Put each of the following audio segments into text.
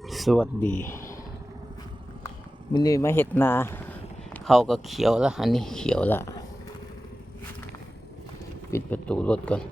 สวัสดีมินี่มาเห็ดนาเขาก็เขียวแล้วอันนี้เขียวละปิดประตูรถก่อน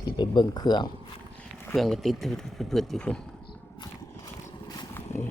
ที่ไปเบิ้งเครื่อง เครื่องก็ติดเพื่อนๆอยู่คนนี่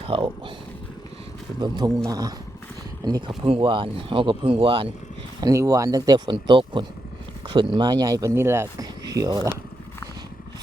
เขาไปเบิ้งทงนา อันนี้เขาเพิ่งวานเอาก็เพิ่งวาน อันนี้วานตั้งแต่ฝนตกคนขึ้นมาใหญ่ปนนี้ละเขียวละ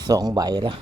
สองใบละ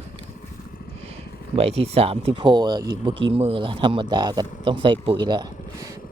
ใบที่สามที่โพอีกเมื่อกี้มือละธรรมดาก็ต้องใส่ปุ๋ยละ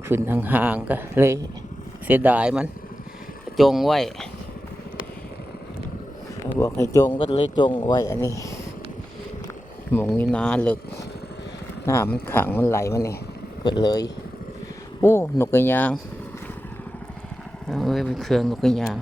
ขึ้นห่างๆก็เลยเสียดายมัน จงไว้บอกให้จงก็เลยจงไว้อันนี้หมงนี้นาลึกหน้ามันขังมันไหลมันนี่ก็เลย โอ้นกกระยางเอ้ยเป็นเครื่องนกกระยาง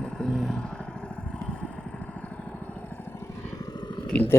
นกกระยางกินแต่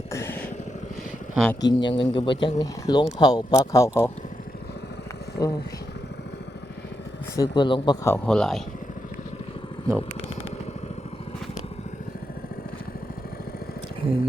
หากินยังเงินก็บ่จักนี่ลงเขาปลาเขาเขาโอ้ยซื้อว่าลงปลาเขาเขาหลายนก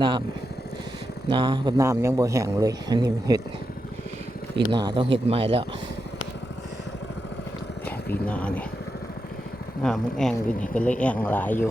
น้ำน้ำก็น้ำยังบ่แห้งเลย อันนี้เห็ด ปีหนาต้องเห็ดใหม่แล้วปีหนาเนี่ยหน้ามึงแองอยู่นี่ก็เลยแองหลายอยู่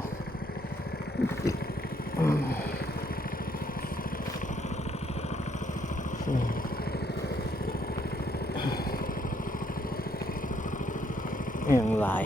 แองหลาย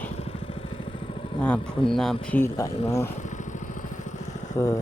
น้ำพุ่นน้ำพี่ไหลมาเออ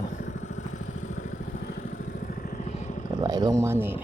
ก็ไหลลงมานี่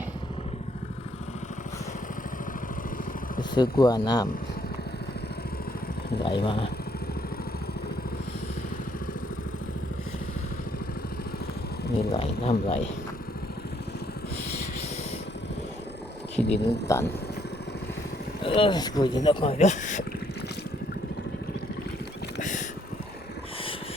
รู้ สึกว่าน้ำไหลมานี่ไหลน้ำไหลขี้ดินตันเออคุยกันหน่อยเด้อ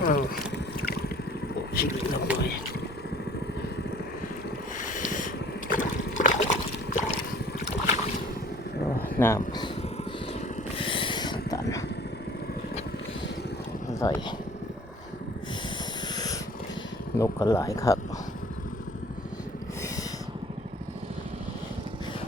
ออโอ้ขี้ดินหน่อย น้ำตัน ไหลนกก็หลายครับ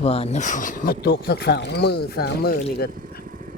วานนะฝนมาตกสักสองมือสามมือนี่ก็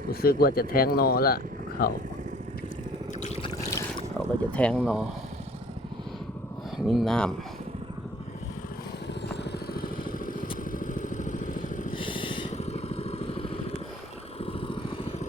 รู้สึกว่าจะแทงนอละเขาเขาก็จะแทงนอนี่น้ำ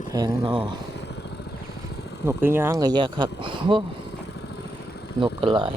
แทงนอ นกกระยางกระยาคักนกกระลาย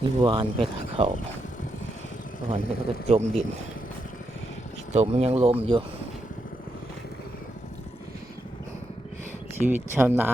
นี่วานไปทาเขาวานไปแล้วก็จมดินจมมันยังลมอยู่ ชีวิตชาวนา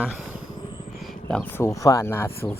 หลังสู่ฟ้านาสู่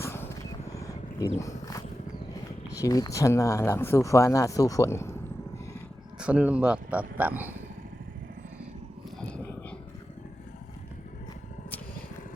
ดิน ชีวิตชนาหลังสู้ฟ้านาสู้ฝน ฝนบากตัดต่ำ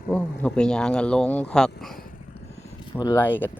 โอ้นกกยางกันลงคักวันไล่กัน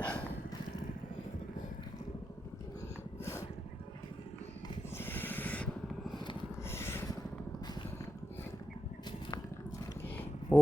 โอ้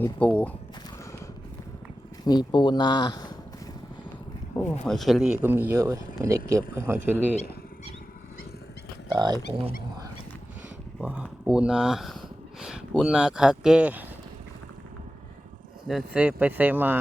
มีปู มีปูนา โอ้ หอยเชอรี่ก็มีเยอะเว้ย ไม่ได้เก็บไว้หอยเชอรี่ ตายผมว่าปูนาปูนาคาเกเดินเซไปเซมา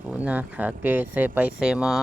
ปูนาคาเกเซไปเซมา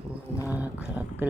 ปูนาคาเก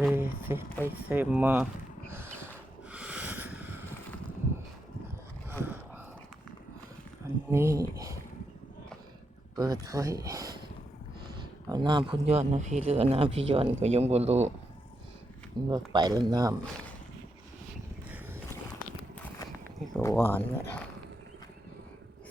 เซไปเซมาอันนี้ เปิดไว้เอาน้ำพุ่นยอดนะพี่หรือเอาน้ำพี่ยอนก็ยังบ่รู้มันว่าไปแล้วน้ำนี่ก็หวานแหละ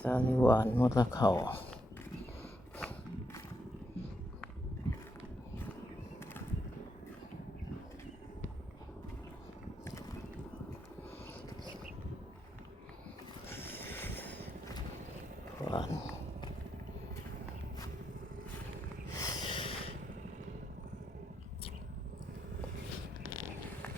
ซานี่หวานหมดละเขา่า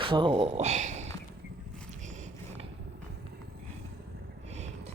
เข้า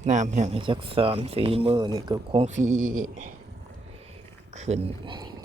น้ำแห้งจักสามสี่มือนี่ก็คงสีขึ้น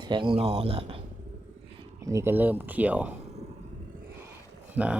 แทงนอละอันนี้ก็เริ่มเขียว นะ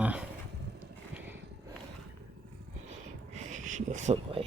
เขียวสวย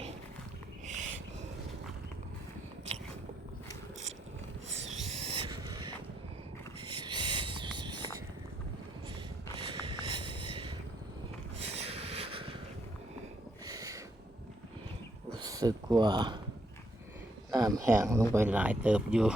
รู้สึ กว่าน้ำแห้งลงไปหลายเติบอยู่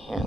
แห้ง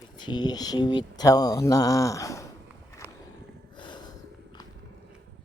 วิถีชีวิตเท่านา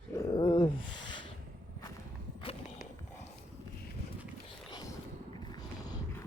เอ้ย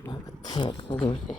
มากระแทกดูสิ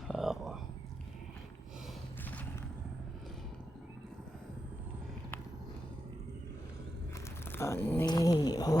เขา อันนี้โอ้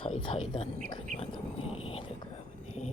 ถอยถอยดันขึ้นมาตรงนี้แล้วก็วันนี้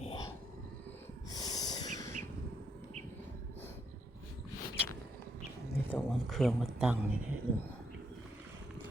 นี่ต้องเอาเครื่องมาตั้งนี่นะลุง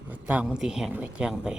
มาตั้งมันที่แห้งได้จังได้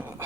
ง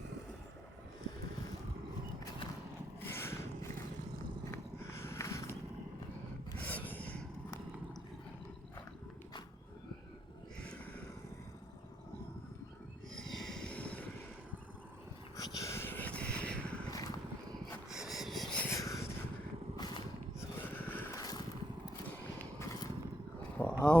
ว้าว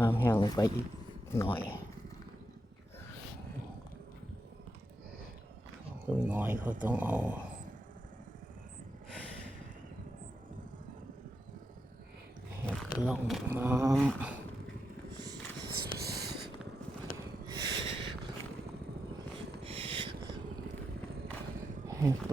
น้ำแห้งลงไปอีกหน่อยตัวน้อยเขาต้องเอาแหกล่องน้ำ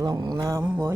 ลองน้ำไว้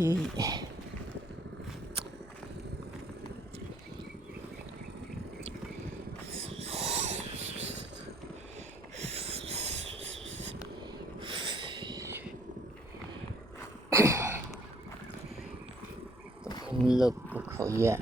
มันเลิกก็เขา แยะ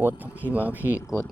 กดพี่มาพี่กด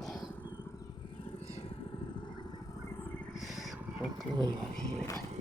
กดเลยพี่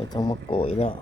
หอยต้องมาโกยแล้ว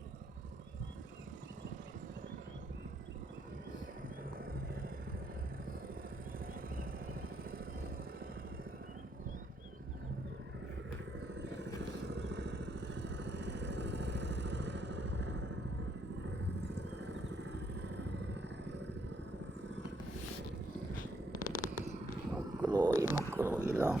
มาโกยมาโกยลอง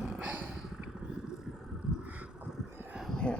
เนี่ย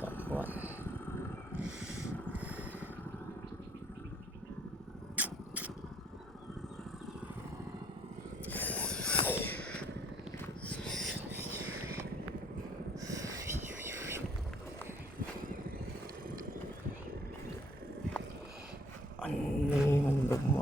สองวัน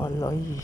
อันลอะไร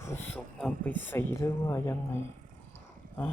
คผสมน้ำไปใส่หรือว่ายังไงอะ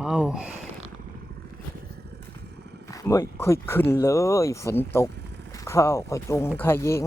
ว้าวไม่ค่อยขึ้นเลย ฝนตก ข้าวค่อยตรงค่อยเยง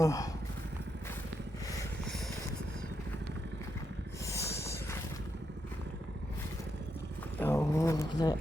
เอาละ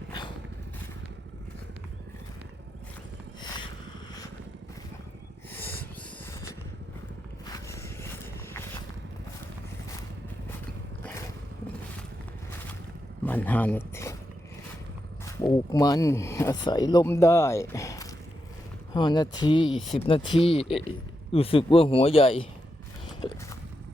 มันหานาที ปลูกมันอาศัยลมได้ห้านาทีสิบนาทีรู้สึกว่าหัวใหญ่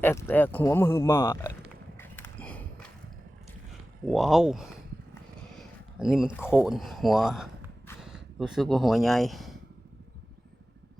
แตกแตกหัวมือมา ว้าว อันนี้มันโคนหัว รู้สึกว่าหัวใหญ่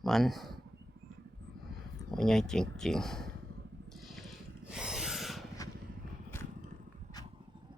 มัน หัวใหญ่จริงๆ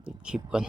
ปิดคลิปก่อน